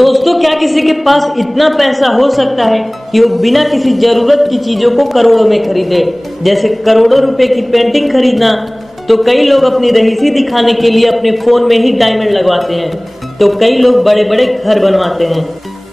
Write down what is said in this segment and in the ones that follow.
दोस्तों, क्या किसी के पास इतना पैसा हो सकता है कि वो बिना किसी ज़रूरत की चीज़ों को करोड़ों में खरीदे? जैसे करोड़ों रुपए की पेंटिंग खरीदना तो कई लोग अपनी रहीसी दिखाने के लिए अपने फ़ोन में ही डायमंड लगवाते हैं। तो कई लोग बड़े बड़े घर बनवाते हैं।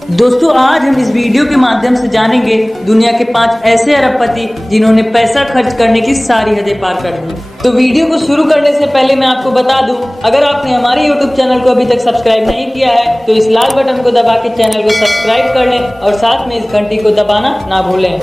दोस्तों, आज हम इस वीडियो के माध्यम से जानेंगे दुनिया के पाँच ऐसे अरबपति जिन्होंने पैसा खर्च करने की सारी हदें पार कर दी। तो वीडियो को शुरू करने से पहले मैं आपको बता दूँ, अगर आपने हमारे यूट्यूब चैनल को अभी तक सब्सक्राइब नहीं किया है तो इस लाल बटन को दबा के चैनल को सब्सक्राइब कर लें और साथ में इस घंटी को दबाना ना भूलें।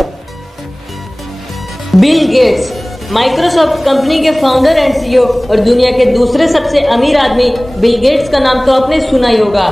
बिल गेट्स माइक्रोसॉफ्ट कंपनी के फाउंडर एंड सीईओ और दुनिया के दूसरे सबसे अमीर आदमी बिल गेट्स का नाम तो आपने सुना ही होगा।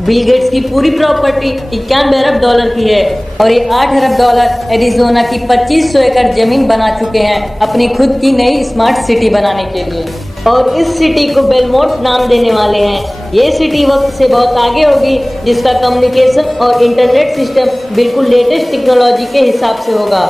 बिल गेट्स की पूरी प्रॉपर्टी इक्यानवे अरब डॉलर की है और ये आठ अरब डॉलर एरिजोना की 2500 एकड़ ज़मीन बना चुके हैं अपनी खुद की नई स्मार्ट सिटी बनाने के लिए। और इस सिटी को बेलमोट नाम देने वाले हैं। ये सिटी वक्त से बहुत आगे होगी, जिसका कम्युनिकेशन और इंटरनेट सिस्टम बिल्कुल लेटेस्ट टेक्नोलॉजी के हिसाब से होगा।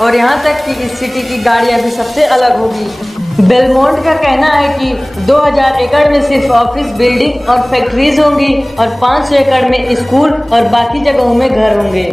और यहाँ तक कि इस सिटी की गाड़ियाँ भी सबसे अलग होगी। बेलमोंट का कहना है कि 2000 एकड़ में सिर्फ़ ऑफ़िस बिल्डिंग और फैक्ट्रीज होंगी और 500 एकड़ में स्कूल और बाकी जगहों में घर होंगे।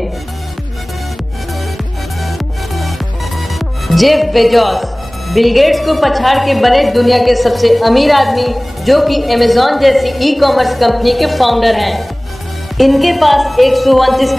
जेफ बेजोस, बिल गेट्स को पछाड़ के बने दुनिया के सबसे अमीर आदमी, जो कि अमेजोन जैसी ई कॉमर्स कंपनी के फाउंडर हैं। इनके पास एक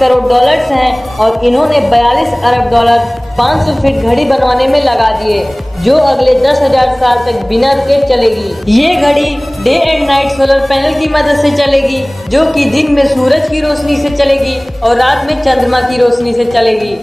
करोड़ डॉलर्स हैं और इन्होंने 42 अरब डॉलर 500 फीट घड़ी बनवाने में लगा दिए, जो अगले दस हज़ार साल तक बिना रुके चलेगी। ये घड़ी day and night solar panel की मदद से चलेगी, जो कि दिन में सूरज की रोशनी से चलेगी और रात में चंद्रमा की रोशनी से चलेगी।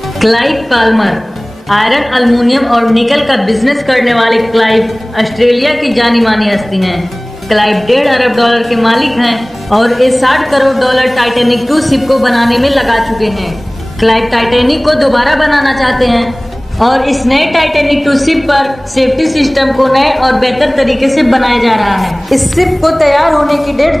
क्लाइव पाल्मर आयरन, अल्मोनियम और निकल का बिज़नेस करने वाले क्लाइव ऑस्ट्रेलिया की जानी मानी हस्ती हैं। क्लाइव डेढ़ अरब डॉलर के मालिक हैं और ये साठ crore dollar Titanic two ship को बनाने में लगा चुके हैं। क्लाइव टाइटेनिक को दोबारा बनाना चाहते हैं और इस नए टाइटेनिक टू शिप पर सेफ्टी सिस्टम को नए और बेहतर तरीके से बनाया जा रहा है। इस शिप को तैयार होने की डेट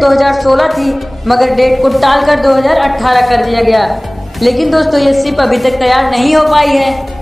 2016 थी, मगर डेट को टालकर 2018 कर दिया गया। लेकिन दोस्तों, ये शिप अभी तक तैयार नहीं हो पाई है।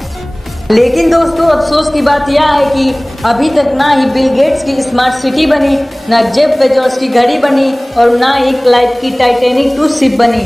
लेकिन दोस्तों, अफसोस की बात यह है कि अभी तक ना ही बिल गेट्स की स्मार्ट सिटी बनी, ना जेफ बेजोस की घड़ी बनी और ना ही क्लाइव की टाइटेनिक टू शिप बनी।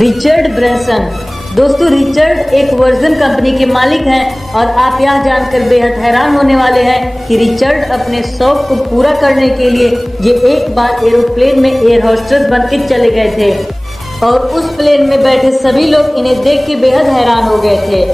रिचर्ड ब्रेंसन दोस्तों रिचर्ड एक वर्जन कंपनी के मालिक हैं और आप यह जानकर बेहद हैरान होने वाले हैं कि रिचर्ड अपने शौक को पूरा करने के लिए ये एक बार एरोप्लेन में एयर होस्टेस बनकर चले गए थे। और उस प्लेन में बैठे सभी लोग इन्हें देख के बेहद हैरान हो गए थे।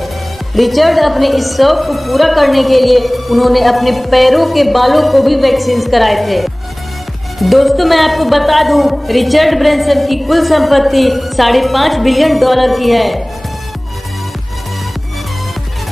रिचर्ड अपने इस शौक को पूरा करने के लिए उन्होंने अपने पैरों के बालों को भी वैक्सीन कराए थे। दोस्तों, मैं आपको बता दूँ, रिचर्ड ब्रेंसन की कुल संपत्ति साढ़े पाँच बिलियन डॉलर की है।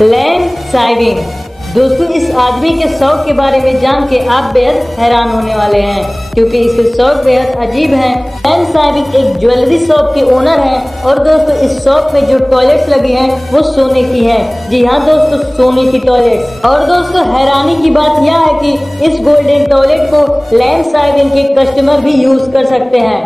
लैंड साइविंग दोस्तों, इस आदमी के शौक के बारे में जान के आप बेहद हैरान होने वाले हैं, क्योंकि इसके शौक बेहद अजीब हैं। एन साबिक एक ज्वेलरी शॉप के ओनर हैं और दोस्तों, इस शॉप में जो टॉयलेट्स लगी हैं, वो सोने की है। जी हाँ दोस्तों, सोने की टॉयलेट्स और दोस्तों, हैरानी की बात यह है कि इस गोल्डन टॉयलेट को लैंड साइबिन के कस्टमर भी यूज़ कर सकते हैं।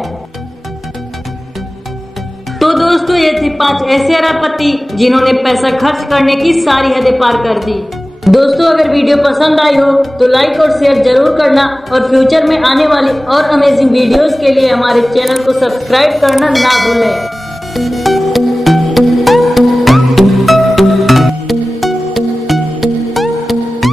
तो दोस्तों, ये थे पाँच ऐसे अरबपति जिन्होंने पैसा खर्च करने की सारी हदें पार कर दी। दोस्तों, अगर वीडियो पसंद आई हो तो लाइक और शेयर ज़रूर करना और फ्यूचर में आने वाली और अमेजिंग वीडियोस के लिए हमारे चैनल को सब्सक्राइब करना ना भूलें।